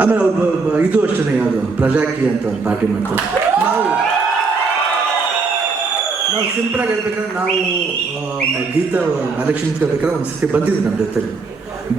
ಆಮೇಲೆ ಅವ್ರು ಇದು ಅಷ್ಟೇ ಯಾವುದು? ಪ್ರಜಾಕಿ ಅಂತ ಒಂದು ಪಾರ್ಟಿ ಮಾಡ್ತಾರೆ. ನಾವು ನಾವು ಸಿಂಪಲ್ ಆಗಿ ಹೇಳ್ಬೇಕಂದ್ರೆ ನಾವು ಗೀತಾ ಎಲೆಕ್ಷನ್ಸ್ ಕೇಳ್ಬೇಕಾದ್ರೆ ಒಂದು ಸತಿ ಬಂದಿದ್ದು ನಮ್ಮ ಜೊತೆಲಿ.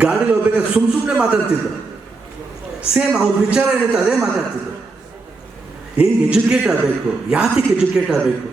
ಗಾಡಿಲಿ ಹೋಗ್ಬೇಕಾದ್ರೆ ಸುಮ್ ಸುಮ್ಮನೆ ಮಾತಾಡ್ತಿದ್ದ ಸೇಮ್ ಅವ್ರ ವಿಚಾರ ಏನಿತ್ತು ಅದೇ ಮಾತಾಡ್ತಿದ್ದ ಹೆಂಗೆ ಎಜುಕೇಟ್ ಆಗಬೇಕು? ಯಾತಕ್ಕೆ ಎಜುಕೇಟ್ ಆಗಬೇಕು?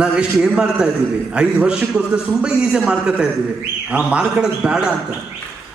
ನಾವು ಎಷ್ಟು ಏನ್ ಮಾಡ್ತಾ ಇದ್ದೀವಿ? ಐದು ವರ್ಷಕ್ಕೋಸ್ಕರ ತುಂಬ ಈಸಿ ಮಾರ್ಕೋತಾ ಇದ್ದೀವಿ. ಆ ಮಾರ್ಕೊಳ್ಳೋದು ಬೇಡ ಅಂತ.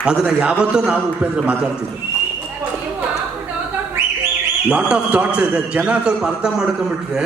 ಅದನ್ನ ಯಾವತ್ತೂ ನಾವು ಉಪೇಂದ್ರ ಮಾತಾಡ್ತಿದ್ದೆ ಲಾಟ್ ಆಫ್ ಥಾಟ್ಸ್ ಇದೆ. ಜನ ಸ್ವಲ್ಪ ಅರ್ಥ ಮಾಡ್ಕೊಂಡ್ಬಿಟ್ರೆ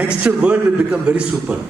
next world will become very super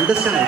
understand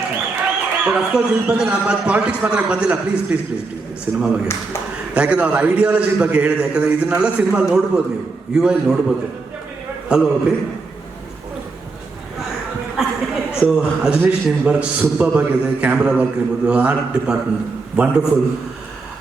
but of course ಇಲ್ಲಿ ಬಂದು ನಾನು ಪಾಲಿಟಿಕ್ಸ್ ಮಾತ್ರ ಬಂದಿಲ್ಲ. ಪ್ಲೀಸ್ ಪ್ಲೀಸ್ ಪ್ಲೀಸ್ ಸಿನಿಮಾ ಬಗ್ಗೆ. ಯಾಕಂದ್ರೆ ಅವ್ರ ಐಡಿಯಾಲಜಿ ಬಗ್ಗೆ ಹೇಳಿದೆ. ಯಾಕಂದ್ರೆ ಇದನ್ನೆಲ್ಲ ಸಿನಿಮಾ ನೋಡ್ಬೋದು ನೀವು. ಯು ಐ ನೋಡ್ಬೋದು. ಅಲ್ವಾ ಓಪಿ ಸೊ ಅಜನೀಶ್ ನಿಮ್ಮ ವರ್ಕ್ ಸೂಪರ್ ಆಗಿದೆ ಕ್ಯಾಮ್ರಾ ವರ್ಕ್ ಇರ್ಬೋದು art department wonderful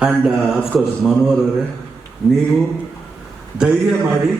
and of course Manohar ಅವರೇ, ನೀವು ಧೈರ್ಯ ಮಾಡಿ,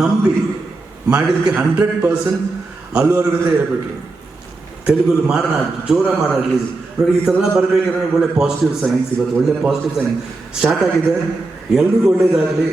ನಂಬಿ ಮಾಡಿದ್ದಕ್ಕೆ ಹಂಡ್ರೆಡ್ ಪರ್ಸೆಂಟ್ ಅಲ್ಲೂ ಹೇಳ್ಬಿಟ್ರಿ. ತೆಲುಗುಲಿ ಮಾಡೋಣ, ಜೋರ ಮಾಡೋಣ ನೋಡಿ, ಈ ಥರ ಬರಬೇಕಂದ್ರೆ ಒಳ್ಳೆ ಪಾಸಿಟಿವ್ ಸೈನ್ಸ್ ಇವತ್ತು ಒಳ್ಳೆ ಪಾಸಿಟಿವ್ ಸೈನ್ಸ್ ಸ್ಟಾರ್ಟ್ ಆಗಿದೆ. ಎಲ್ರಿಗೂ ಒಳ್ಳೇದಾಗಲಿ.